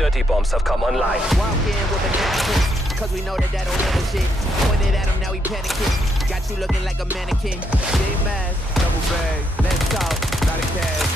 have come online. Walk in with bananas, cause we know that that don't shit. Pointed at him, now he panicking. Got you looking like a mannequin. J mask, double bag, let's talk, not a cash.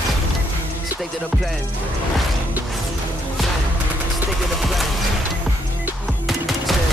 Stick to the plan. Stick to the plan. Yeah,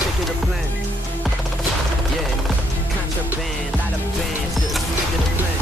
stick to the plan. Yeah, contraband, lot of bands, just stick to the plan.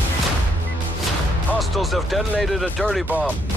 Hostiles have detonated a dirty bomb.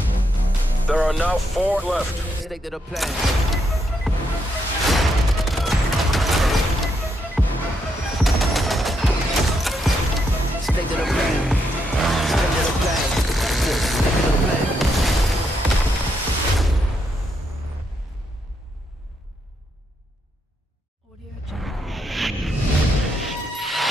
There are now four left. Stick to the plan.